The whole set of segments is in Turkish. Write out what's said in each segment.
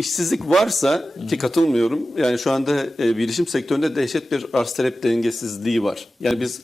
işsizlik varsa ki katılmıyorum. Yani şu anda e, bilişim sektöründe dehşet bir arz talep dengesizliği var. Yani biz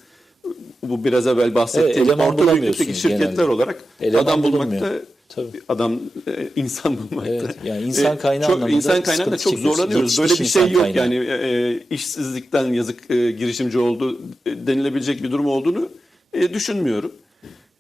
bu biraz evvel bahsettiğim Evet, orta büyüklükteki şirketler genelde. olarak Eleman adam bulunmuyor. bulmakta Tabii. adam e, insan bulmakta. Evet, yani insan E, kaynağı çok, anlamında insan kaynağında çok zorlanıyoruz. Böyle bir şey yok kaynağı. yani e, işsizlikten yazık e, girişimci oldu e, denilebilecek bir durum olduğunu e, düşünmüyorum.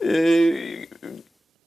E,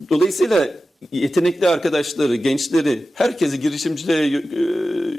dolayısıyla yetenekli arkadaşları, gençleri, herkesi girişimciliğe e,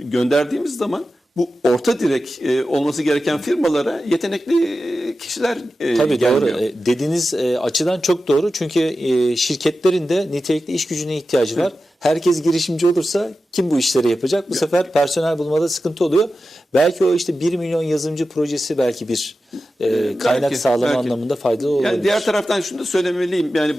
gönderdiğimiz zaman bu orta direk e, olması gereken firmalara yetenekli e, kişiler e, Tabii gelmiyor. doğru. E, Dediğiniz e, açıdan çok doğru. Çünkü e, şirketlerin de nitelikli iş gücüne ihtiyacı var. Herkes girişimci olursa kim bu işleri yapacak? Bu sefer personel bulmada sıkıntı oluyor. Belki o işte 1 milyon yazılımcı projesi belki bir e, kaynak belki, sağlama belki. anlamında faydalı olabilir. Yani diğer taraftan şunu da söylemeliyim. Yani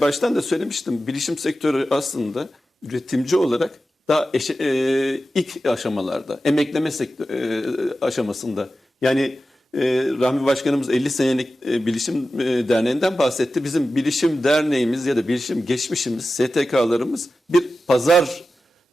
baştan da söylemiştim. Bilişim sektörü aslında üretimci olarak daha eşe- e, ilk aşamalarda, emekleme sektör, e, aşamasında. Yani e, Rahmi Başkanımız 50 senelik e, Bilişim e, Derneği'nden bahsetti. Bizim Bilişim Derneğimiz ya da Bilişim Geçmişimiz, STK'larımız bir pazar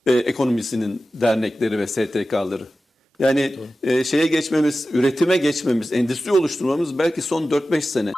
e, ekonomisinin dernekleri ve STK'ları. Yani e, şeye geçmemiz, üretime geçmemiz, endüstri oluşturmamız belki son 4-5 sene.